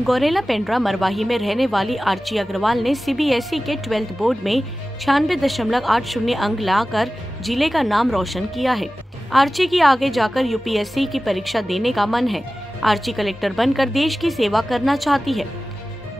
गौरेला पेंड्रा मरवाही में रहने वाली आर्ची अग्रवाल ने सीबीएसई के ट्वेल्थ बोर्ड में छियानवे दशमलव आठ शून्य अंक लाकर ज़िले का नाम रोशन किया है। आर्ची की आगे जाकर यूपीएससी की परीक्षा देने का मन है। आर्ची कलेक्टर बनकर देश की सेवा करना चाहती है।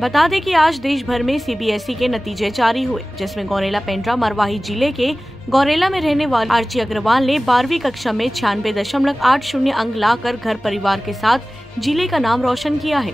बता दें कि आज देश भर में सीबीएसई के नतीजे जारी हुए, जिसमें गौरेला पेंड्रा मरवाही ज़िले के गौरेला में रहने वाली आर्ची अग्रवाल ने बारहवीं कक्षा में छियानवे दशमलव आठ शून्य अंक लाकर घर परिवार के साथ ज़िले का नाम रोशन किया है।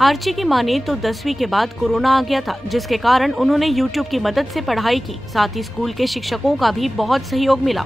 आर्ची की माने तो दसवीं के बाद कोरोना आ गया था, जिसके कारण उन्होंने यूट्यूब की मदद से पढ़ाई की। साथ ही स्कूल के शिक्षकों का भी बहुत सहयोग मिला।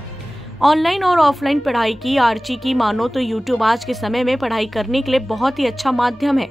ऑनलाइन और ऑफलाइन पढ़ाई की आर्ची की मानो तो यूट्यूब आज के समय में पढ़ाई करने के लिए बहुत ही अच्छा माध्यम है।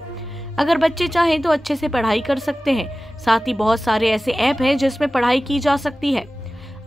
अगर बच्चे चाहें तो अच्छे से पढ़ाई कर सकते हैं। साथ ही बहुत सारे ऐसे ऐप हैं जिसमें पढ़ाई की जा सकती है।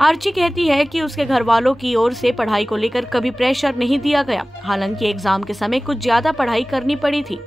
आर्ची कहती है कि उसके घर वालों की ओर से पढ़ाई को लेकर कभी प्रेशर नहीं दिया गया। हालाँकि एग्ज़ाम के समय कुछ ज़्यादा पढ़ाई करनी पड़ी थी।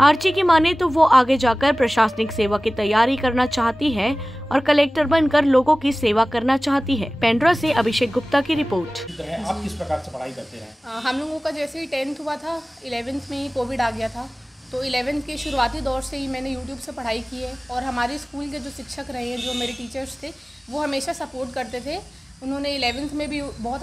आर्ची की माने तो वो आगे जाकर प्रशासनिक सेवा की तैयारी करना चाहती है और कलेक्टर बनकर लोगों की सेवा करना चाहती है। पेंड्रा से अभिषेक गुप्ता की रिपोर्ट। आप किस प्रकार से पढ़ाई करते हैं हम लोगों का जैसे ही टेंथ हुआ था इलेवेंथ में ही कोविड आ गया था। तो इलेवेंथ के शुरुआती दौर से ही मैंने यूट्यूब से पढ़ाई की है और हमारे स्कूल के जो शिक्षक रहे हैं जो मेरे टीचर्स थे वो हमेशा सपोर्ट करते थे। उन्होंने इलेवेंथ में भी बहुत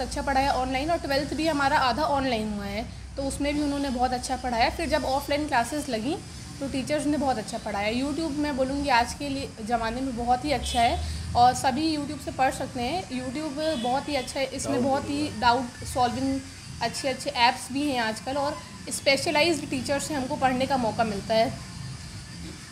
अच्छा पढ़ाया ऑनलाइन और ट्वेल्थ भी हमारा आधा ऑनलाइन हुआ है तो उसमें भी उन्होंने बहुत अच्छा पढ़ाया। फिर जब ऑफलाइन क्लासेस लगी तो टीचर्स ने बहुत अच्छा पढ़ाया। यूट्यूब मैं बोलूँगी आज के लिए ज़माने में बहुत ही अच्छा है और सभी यूट्यूब से पढ़ सकते हैं। यूट्यूब बहुत ही अच्छा है इसमें बहुत ही डाउट सॉल्विंग अच्छे अच्छे ऐप्स भी हैं आजकल और स्पेशलाइज्ड टीचर से हमको पढ़ने का मौका मिलता है।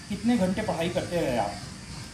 कितने घंटे पढ़ाई करते रहे आप?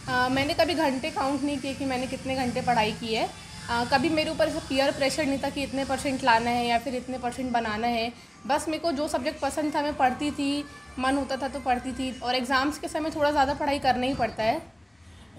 आ, मैंने कभी घंटे काउंट नहीं किए कि मैंने कितने घंटे पढ़ाई की है। आ, कभी मेरे ऊपर ऐसा पीयर प्रेशर नहीं था कि इतने परसेंट लाना है या फिर इतने परसेंट बनाना है। बस मेरे को जो सब्जेक्ट पसंद था मैं पढ़ती थी मन होता था तो पढ़ती थी। और एग्ज़ाम्स के समय थोड़ा ज़्यादा पढ़ाई करना ही पड़ता है।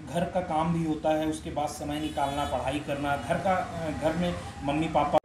घर का काम भी होता है उसके बाद समय निकालना पढ़ाई करना घर का घर में मम्मी पापा